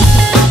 Thank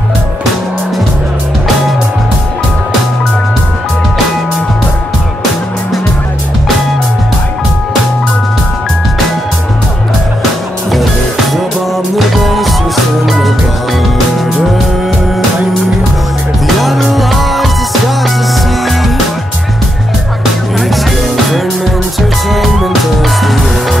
entertainment does the year.